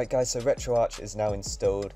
Right guys, so RetroArch is now installed.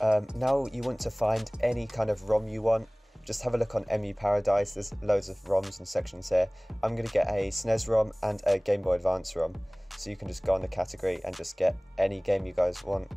Um, now you want to find any kind of ROM you want. Just have a look on EmuParadise, there's loads of ROMs and sections here. I'm going to get a SNES ROM and a Game Boy Advance ROM. So you can just go on the category and just get any game you guys want.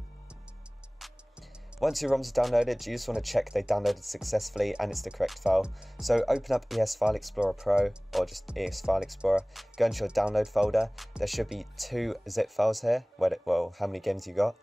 Once your ROMs are downloaded, you just want to check they downloaded successfully and it's the correct file. So open up ES File Explorer Pro or just ES File Explorer, go into your download folder. There should be two zip files here, where well, how many games you got.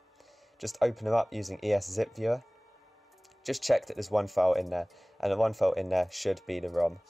Just open them up using ES Zip Viewer. Just check that there's one file in there, and the one file in there should be the ROM.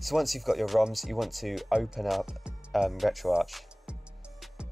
So once you've got your ROMs, you want to open up um, RetroArch.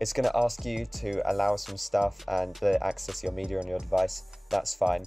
It's going to ask you to allow some stuff and access your media on your device. That's fine.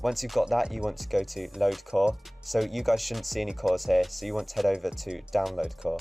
Once you've got that, you want to go to load core. So you guys shouldn't see any cores here. So you want to head over to download core.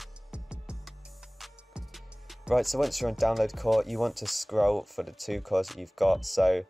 Right, so once you're on download core, you want to scroll for the two cores that you've got. So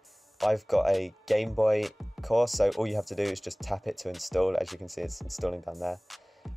I've got a Game Boy core, so all you have to do is just tap it to install. As you can see, it's installing down there.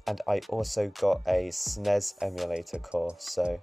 And I also got a SNES emulator core, so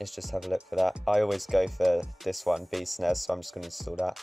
let's just have a look for that. I always go for this one, BSNES, so I'm just going to install that.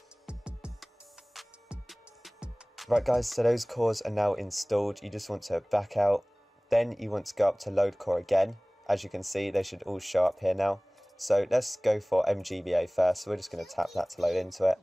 Right guys, so those cores are now installed. You just want to back out. Then you want to go up to load core again. As you can see, they should all show up here now. So let's go for MGBA first. So we're just going to tap that to load into it.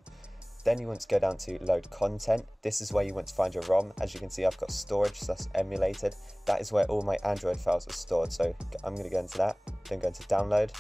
Then you want to go down to load content. This is where you want to find your ROM. As you can see, I've got storage, that's emulated. That is where all my Android files are stored. So I'm going to go into that, then go into download.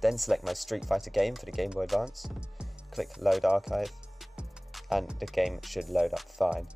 Then select my Street Fighter game for the Game Boy Advance. Click load archive, and the game should load up fine.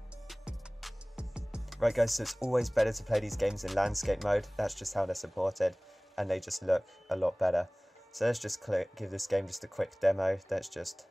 Right guys, so it's always better to play these games in landscape mode. That's just how they're supported, and they just look a lot better. So let's just click, give this game just a quick demo. Let's just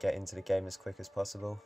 get into the game as quick as possible.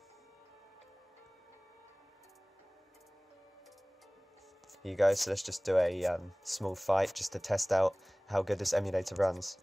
Here you go, so let's just do a um, small fight just to test out how good this emulator runs.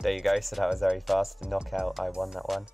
There you go, so that was very fast. The knockout, I won that one.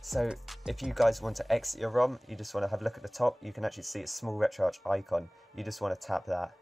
So if you guys want to exit your ROM, you just want to have a look at the top, you can actually see a small RetroArch icon. You just want to tap that.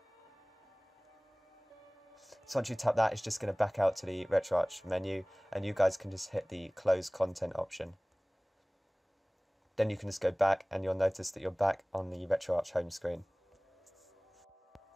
So once you tap that, it's just going to back out to the RetroArch menu, and you guys can just hit the close content option. Then you can just go back, and you'll notice that you're back on the RetroArch home screen.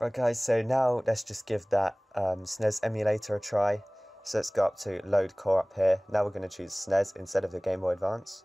Right guys, so now let's just give that um, SNES emulator a try. So let's go up to load core up here. Now we're going to choose SNES instead of the Game Boy Advance.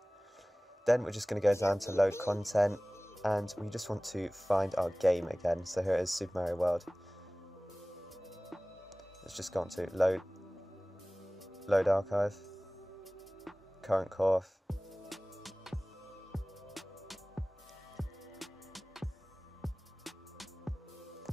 Then we're just going to go down to load content and we just want to find our game again. So here it is Super Mario World. Let's just go on to load, load archive, current core.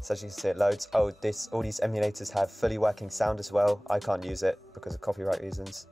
So as you can see it loads. Oh, this all these emulators have fully working sound as well. I can't use it because of copyright reasons.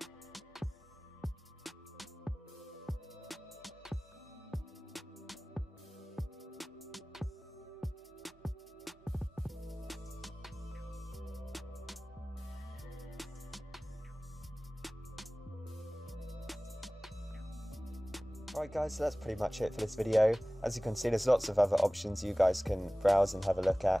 Right guys, so that's pretty much it for this video. As you can see, there's lots of other options you guys can browse and have a look at.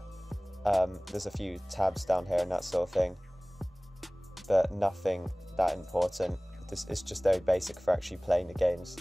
Um, there's a few tabs down here and that sort of thing, but nothing that important. This is just very basic for actually playing the games.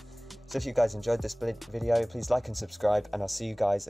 So if you guys enjoyed this video, please like and subscribe, and I'll see you guys.